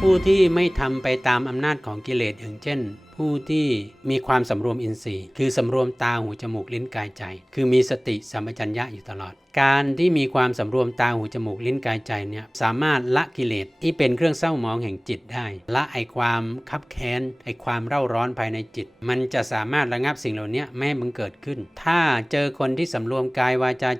ผู้ที่ไม่ทำไปตามอำนาจของกิเลสอย่างเช่น ผู้ที่มีความสำรวมอินทรีย์ คือสำรวมตาหูจมูกลิ้นกายใจ คือมีสติสัมปชัญญะอยู่ตลอด การที่มีความสำรวมตาหูจมูกลิ้นกายใจเนี่ยสามารถละกิเลสที่เป็นเครื่องเศร้าหมองแห่งจิตได้ ละไอความคับแค้นไอความเร่าร้อนภายในจิต มันจะสามารถระงับสิ่งเหล่านี้ไม่ให้มันเกิดขึ้น ถ้าเจอคนที่สำรวมกายวาจา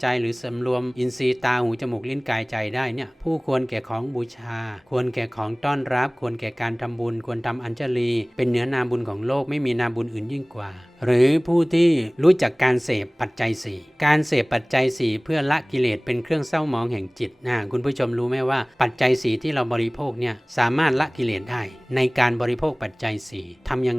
ใจ หรือสำรวมอินทรีย์ตาหูจมูกลิ้นกายใจได้เนี่ยผู้ควรแก่ของบูชา ควรแก่ของต้อนรับ ควรแก่การทำบุญ ควรทำอัญชลี เป็นเนื้อนาบุญของโลกไม่มีนาบุญอื่นยิ่งกว่า หรือผู้ที่รู้จักการเสพปัจจัย 4 การเสพปัจจัย 4 เพื่อละกิเลสเป็นเครื่องเศร้าหมองแห่งจิตนะคุณผู้ชมรู้ไหมว่าปัจจัย 4 ที่เราบริโภคเนี่ยสามารถละกิเลสได้ ในการบริโภคปัจจัย 4ทำยัง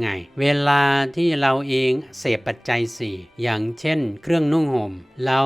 ไง เวลาที่เราเองเสพปัจจัย 4 อย่างเช่น เครื่องนุ่งห่ม เรา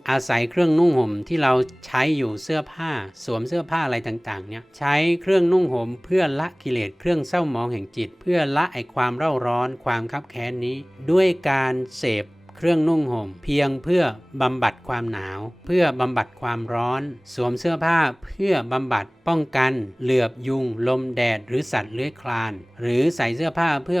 อาศัยเครื่องนุ่งห่มที่เราใช้อยู่เสื้อผ้า สวมเสื้อผ้าอะไรต่างๆเนี่ยใช้เครื่องนุ่งห่มเพื่อละกิเลสเครื่องเศร้าหมองแห่งจิต เพื่อละไอความเร่าร้อนความคับแค้นนี้ด้วยการเสพเครื่องนุ่งห่ม เพียงเพื่อบำบัดความหนาว เพื่อบำบัดความร้อน สวมเสื้อผ้าเพื่อบำบัดป้องกัน เหลือบยุง ลมแดดหรือสัตว์เลื้อยคลาน หรือใส่เสื้อผ้าเพื่อ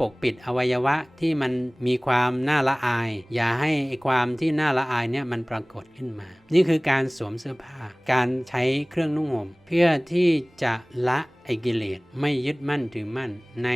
ปกปิดอวัยวะที่มันมีความน่าละอาย อย่าให้ความที่น่าละอายเนี่ยมันปรากฏขึ้นมา นี่คือการสวมเสื้อผ้า การใช้เครื่องนุ่งห่ม เพื่อที่จะละ ไอกิเลสไม่ยึดมั่นถือมั่นใน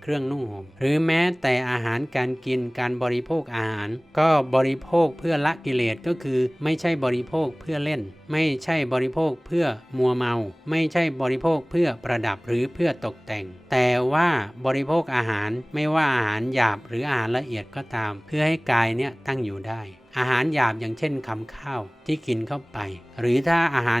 เครื่องนุ่งห่มหรือแม้แต่อาหารการกินการบริโภคอาหาร ก็บริโภคเพื่อละกิเลสก็คือ ไม่ใช่บริโภคเพื่อเล่น ไม่ใช่บริโภคเพื่อมัวเมา ไม่ใช่บริโภคเพื่อประดับหรือเพื่อตกแต่ง แต่ว่าบริโภคอาหารไม่ว่าอาหารหยาบหรืออาหารละเอียดก็ตาม เพื่อให้กายเนี่ยตั้งอยู่ได้ อาหารหยาบอย่างเช่นคำข้าวที่กินเข้าไป หรือถ้าอาหาร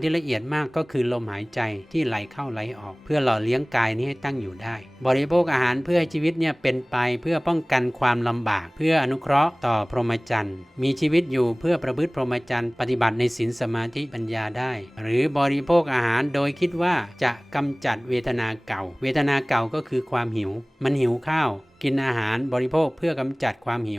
ที่ละเอียดมากก็คือลมหายใจที่ไหลเข้าไหลออก เพื่อหล่อเลี้ยงกายนี้ให้ตั้งอยู่ได้ บริโภคอาหารเพื่อให้ชีวิตเนี่ยเป็นไปเพื่อป้องกันความลำบาก เพื่ออนุเคราะห์ต่อพรหมจรรย์มีชีวิตอยู่เพื่อประพฤติพรหมจรรย์ปฏิบัติในศีลสมาธิปัญญาได้ หรือบริโภคอาหารโดยคิดว่าจะกำจัดเวทนาเก่า เวทนาเก่าก็คือความหิว มันหิวข้าว กินอาหารบริโภคเพื่อกำจัดความหิ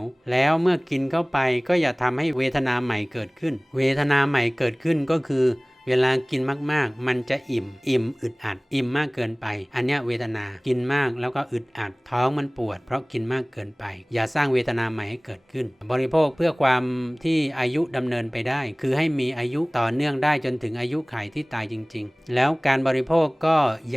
ว แล้วเมื่อกินเข้าไปก็อย่าทำให้เวทนาใหม่เกิดขึ้น เวทนาใหม่เกิดขึ้นก็คือ เวลากินมากๆ มันจะอิ่ม อิ่มอึดอัด อิ่มมากเกินไป อันเนี้ยเวทนา กินมากแล้วก็อึดอัด ท้องมันปวด เพราะกินมากเกินไป อย่าสร้างเวทนาใหม่ให้เกิดขึ้น บริโภคเพื่อความที่อายุดำเนินไปได้ คือให้มีอายุต่อเนื่องได้จนถึงอายุไขที่ตายจริง ๆ แล้วการบริโภคก็อ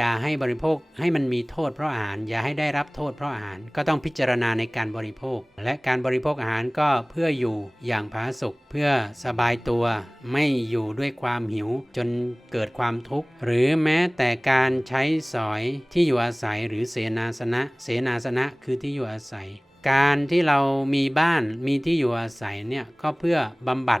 ย่าให้บริโภคให้มันมีโทษเพราะอาหาร อย่าให้ได้รับโทษเพราะอาหาร ก็ต้องพิจารณาในการบริโภค และการบริโภคอาหารก็เพื่ออยู่อย่างผาสุกเพื่อสบายตัว ไม่อยู่ด้วยความหิวจนเกิดความทุกข์ หรือแม้แต่การใช้สอยที่อยู่อาศัยหรือเสนาสนะ เสนาสนะคือที่อยู่อาศัย การที่เรามีบ้านมีที่อยู่อาศัยเนี่ยก็เพื่อบำบัด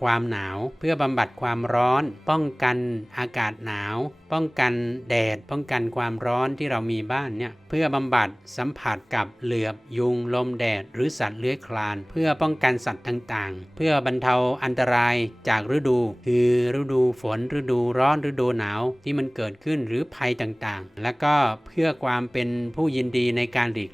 ความหนาว เพื่อบำบัดความร้อน ป้องกันอากาศหนาว ป้องกันแดด ป้องกันความร้อนที่เรามีบ้านเนี่ยเพื่อบำบัดสัมผัสกับเหลือบยุงลมแดด หรือสัตว์เลื้อยคลาน เพื่อป้องกันสัตว์ต่างๆ เพื่อบรรเทาอันตรายจากฤดู คือฤดูฝนฤดูร้อนฤดูหนาวที่มันเกิดขึ้นหรือภัยต่างๆ แล้วก็เพื่อความเป็นผู้ยินดีในการหลีก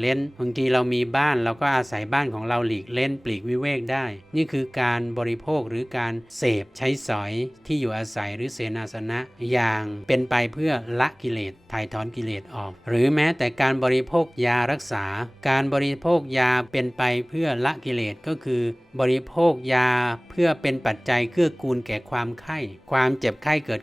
เล่นบางทีเรามีบ้านเราราก็อาศัยบ้านของเราหลีกเล่นปลีกวิเวกได้ นี่คือการบริโภคหรือการเสพใช้สอยที่อยู่อาศัยหรือเสนาสนะ อย่างเป็นไปเพื่อละกิเลสถ่ายถอนกิเลสออก หรือแม้แต่การบริโภคยารักษา การบริโภคยาเป็นไปเพื่อละกิเลสก็คือบริโภคยาเพื่อเป็นปัจจัยเกื้อกูลแก่ความไข้ ความเจ็บไข้เกิด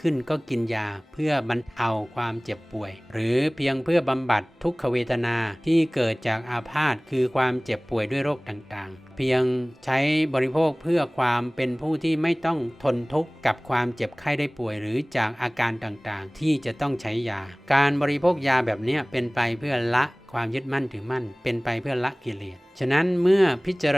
ขึ้นก็กินยาเพื่อบรรเทาความเจ็บป่วย หรือเพียงเพื่อบำบัดทุกขเวทนาที่เกิดจากอาพาธคือความเจ็บป่วยด้วยโรคต่างๆ เพียงใช้บริโภคเพื่อความเป็นผู้ที่ไม่ต้องทนทุกข์กับความเจ็บไข้ได้ป่วยหรือจากอาการต่างๆ ที่จะต้องใช้ยา การบริโภคยาแบบนี้เป็นไปเพื่อละความยึดมั่นถือมั่น เป็นไปเพื่อละกิเลสฉะนั้นเมื่อพิจาร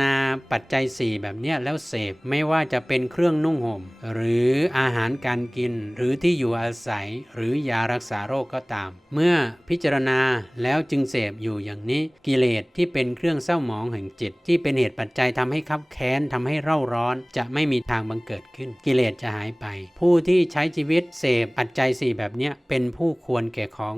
ณาปัจจัย 4 แบบนี้แล้วเสพไม่ว่าจะเป็นเครื่องนุ่งห่ม หรืออาหารการกินหรือที่อยู่อาศัย หรือยารักษาโรคก็ตาม เมื่อพิจารณาแล้วจึงเสพอยู่อย่างนี้กิเลสที่เป็นเครื่องเศร้าหมองแห่งจิต ที่เป็นเหตุปัจจัยทำให้คับแค้นทำให้เร่าร้อน จะไม่มีทางบังเกิดขึ้น กิเลสจะหายไป ผู้ที่ใช้ชีวิตเสพปัจจัย 4 แบบนี้เป็นผู้ควรแก่ของ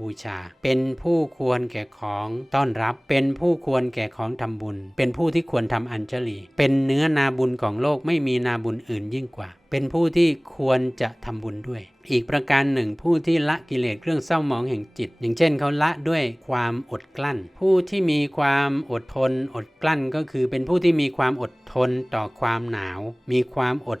บูชา เป็นผู้ควรแก่ของต้อนรับ เป็นผู้ควรแก่ของทำบุญ เป็นผู้ที่ควรทำอัญชลี เป็นเนื้อนาบุญของโลกไม่มีนาบุญอื่นยิ่งกว่า เป็นผู้ที่ควรจะทำบุญด้วย อีกประการหนึ่ง ผู้ที่ละกิเลสเครื่องเศร้าหมองแห่งจิต อย่างเช่นเขาละด้วยความอดกลั้น ผู้ที่มีความอดทน อดกลั้นก็คือเป็นผู้ที่มีความอดทนต่อความหนาว มีความอด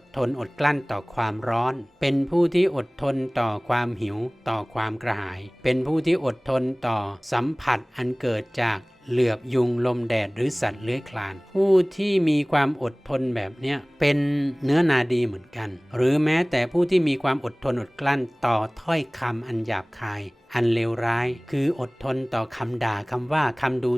ทนอดกลั้นต่อความร้อน เป็นผู้ที่อดทนต่อความหิว ต่อความกระหาย เป็นผู้ที่อดทนต่อสัมผัสอันเกิดจาก เหลือบยุงลมแดดหรือสัตว์เลื้อยคลาน ผู้ที่มีความอดทนแบบเนี้ยเป็นเนื้อนาดีเหมือนกัน หรือแม้แต่ผู้ที่มีความอดทนอดกลั้นต่อถ้อยคำอันหยาบคาย อันเลวร้าย คืออดทนต่อคำด่าคำว่าคำดู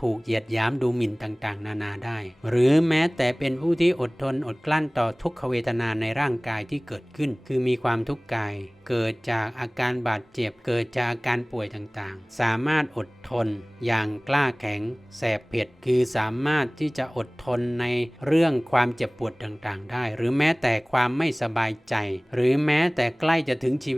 ถูกเหยียดหยามดูหมิ่นต่างๆ นานาได้ หรือแม้แต่เป็นผู้ที่อดทนอดกลั้นต่อทุกขเวทนาในร่างกายที่เกิดขึ้น คือมีความทุกข์กายเกิดจากอาการบาดเจ็บ เกิดจากอาการป่วยต่างๆ สามารถอดทนอย่างกล้าแข็งแสบเผ็ด คือสามารถที่จะอดทนในเรื่องความเจ็บปวดต่างๆ ได้ หรือแม้แต่ความไม่สบายใจ หรือแม้แต่ใกล้จะถึงชี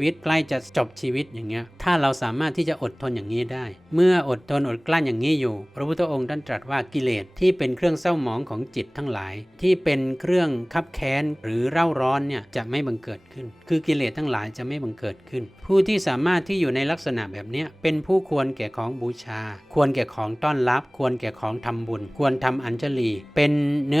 วิตใกล้จะจบชีวิตอย่างเงี้ย ถ้าเราสามารถที่จะอดทนอย่างนี้ได้ เมื่ออดทนอดกลั้นอย่างนี้อยู่ พระพุทธองค์ท่านตรัสว่ากิเลสที่เป็นเครื่องเศร้าหมองของจิตทั้งหลาย ที่เป็นเครื่องคับแค้นหรือเร่าร้อนเนี่ยจะไม่บังเกิดขึ้น คือกิเลสทั้งหลายจะไม่บังเกิดขึ้น ผู้ที่สามารถที่อยู่ในลักษณะแบบนี้เป็นผู้ควรแก่ของบูชา ควรแก่ของต้อนรับ ควรแก่ของทำบุญ ควรทำอัญชลี เป็นเนื้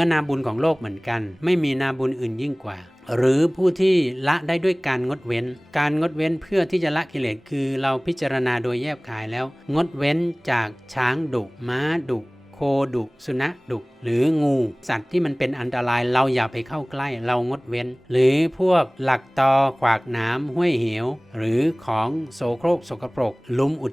อนาบุญของโลกเหมือนกัน ไม่มีนาบุญอื่นยิ่งกว่าหรือผู้ที่ละได้ด้วยการงดเว้น การงดเว้นเพื่อที่จะละกิเลสคือเราพิจารณาโดยแยบคายแล้ว งดเว้นจากช้างดุม้าดุ โคดุ สุนัขดุ หรืองูสัตว์ที่มันเป็นอันตรายเราอย่าไปเข้าใกล้เรางดเว้น หรือพวกหลักตอขวากน้ำห้วยเหว หรือของโสโครกสกปรกลุมอุจ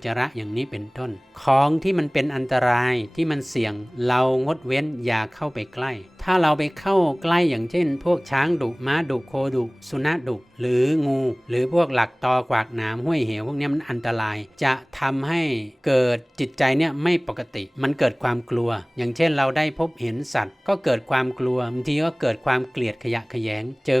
จาระอย่างนี้เป็นต้น ของที่มันเป็นอันตรายที่มันเสี่ยงเรางดเว้นอย่าเข้าไปใกล้ ถ้าเราไปเข้าใกล้อย่างเช่น พวกช้างดุม้าดุโคดุสุนัขดุหรืองู หรือพวกหลักตอขวากน้ำห้วยเหวพวกนี้มันอันตราย จะทำให้เกิดจิตใจเนี่ยไม่ปกติ มันเกิดความกลัว อย่างเช่นเราได้พบเห็นสัตว์ ก็เกิดความกลัวบางทีก็เกิดความเกลียดขยะขยง เจอ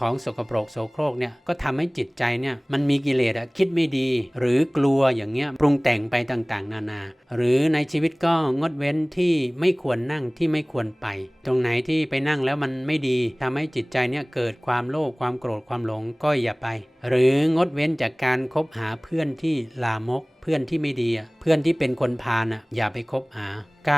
ของสกปรกโสโครกเนี่ยก็ทำให้จิตใจเนี่ยมันมีกิเลสอะคิดไม่ดี หรือกลัวอย่างเงี้ยปรุงแต่งไปต่างๆ นานา หรือในชีวิตก็งดเว้นที่ไม่ควรนั่งที่ไม่ควรไป ตรงไหนที่ไปนั่งแล้วมันไม่ดีทำให้จิตใจเนี่ยเกิดความโลภความโกรธความหลงก็อย่าไป หรืองดเว้นจากการคบหาเพื่อนที่ลามก เพื่อนที่ไม่ดีเพื่อนที่เป็นคนพาลอะอย่าไปคบหาก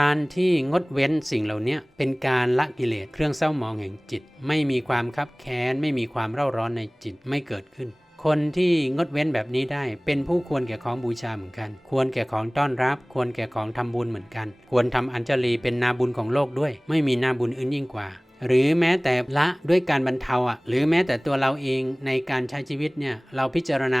ารที่งดเว้นสิ่งเหล่านี้เป็นการละกิเลสเครื่องเศร้าหมองแห่งจิต ไม่มีความคับแค้น ไม่มีความเร่าร้อนในจิตไม่เกิดขึ้น คนที่งดเว้นแบบนี้ได้ เป็นผู้ควรแก่ของบูชาเหมือนกัน ควรแก่ของต้อนรับ ควรแก่ของทำบุญเหมือนกัน ควรทำอัญชลีเป็นนาบุญของโลกด้วย ไม่มีนาบุญอื่นยิ่งกว่า หรือแม้แต่ละด้วยการบรรเทาอะหรือแม้แต่ตัวเราเองในการใช้ชีวิตเนี่ยเราพิจารณา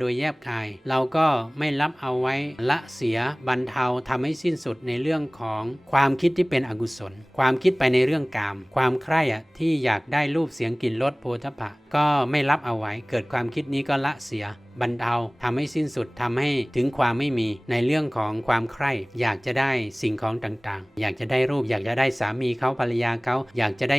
โดยแยบคาย เราก็ไม่รับเอาไว้ละเสียบรรเทาทำให้สิ้นสุดในเรื่องของความคิดที่เป็นอกุศล ความคิดไปในเรื่องกาม ความใคร่อะที่อยากได้รูปเสียงกลิ่นรสโพธพะ ก็ไม่รับเอาไว้เกิดความคิดนี้ก็ละเสีย บรรเทาทำให้สิ้นสุดทำให้ถึงความไม่มีในเรื่องของความใคร่อยากจะได้สิ่งของต่างๆ อยากจะได้รูปอยากจะได้สามีเขาภรรยาเขาอยากจะได้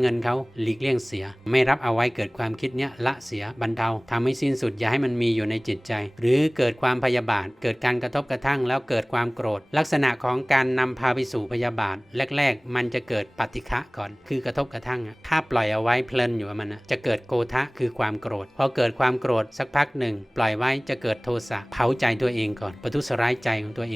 เงินเขาหลีกเลี่ยงเสีย ไม่รับเอาไว้เกิดความคิดเนี้ยละเสียบรรเทาทำให้สิ้นสุดอย่าให้มันมีอยู่ในจิตใจ หรือเกิดความพยาบาท เกิดการกระทบกระทั่งแล้วเกิดความโกรธ ลักษณะของการนำพาไปสู่พยาบาท แรก ๆ มันจะเกิดปฏิฆะก่อน คือกระทบกระทั่งถ้าปล่อยเอาไว้เพลินอยู่มันจะเกิดโกทะคือความโกรธพอเกิดความโกรธสักพักหนึ่ง ปล่อยไว้จะเกิดโทสะเผาใจตัวเองก่อน ประทุษร้ายใจของตัวเอ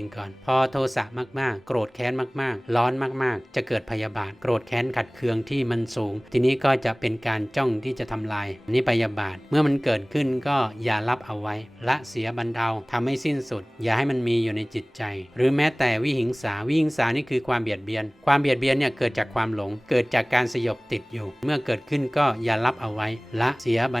งก่อน พอโทสะมากๆ โกรธแค้นมากๆ ร้อนมากๆ จะเกิดพยาบาท โกรธแค้นขัดเคืองที่มันสูง ทีนี้ก็จะเป็นการจ้องที่จะทำลายนี่พยาบาท เมื่อมันเกิดขึ้นก็อย่ารับเอาไว้ ละเสียบรรเทาทำให้สิ้นสุด อย่าให้มันมีอยู่ในจิตใจ หรือแม้แต่วิหิงสาวิหิงสานี่คือความเบียดเบียน ความเบียดเบียนเนี่ยเกิดจากความหลง เกิดจากการสยบติดอยู่ เมื่อเกิดขึ้นก็อย่ารับเอาไว้ ละเสียบร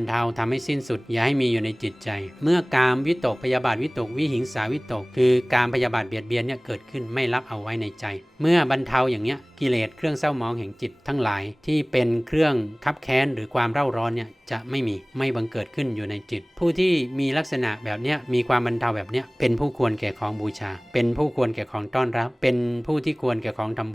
รเทาทำให้สิ้นสุด อย่าให้มีอยู่ในจิตใจเมื่อกามวิตกพยาบาทวิตกวิหิงสาวิตก คือการพยาบาทเบียดเบียนเนี่ยเกิดขึ้นไม่รับเอาไว้ในใจ เมื่อบรรเทาอย่างเนี้ยกิเลสเครื่องเศร้าหมองแห่งจิตทั้งหลายที่เป็นเครื่องคับแค้นหรือความเร่าร้อนเนี่ยจะไม่มีไม่บังเกิดขึ้นอยู่ในจิต ผู้ที่มีลักษณะแบบเนี้ยมีความบรรเทาแบบเนี้ยเป็นผู้ควรแก่ของบูชา เป็นผู้ควรแก่ของต้อนรับ เป็นผู้ที่ควรแก่ของทำ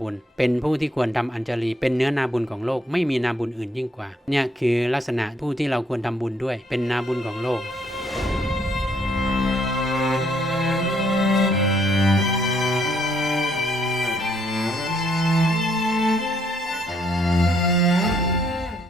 บุญ เป็นผู้ที่ควรทำอัญชลีเป็นเนื้อนาบุญของโลกไม่มีนาบุญอื่นยิ่งกว่าเนี่ยคือลักษณะผู้ที่เราควรทำบุญด้วย เป็นนาบุญของโลก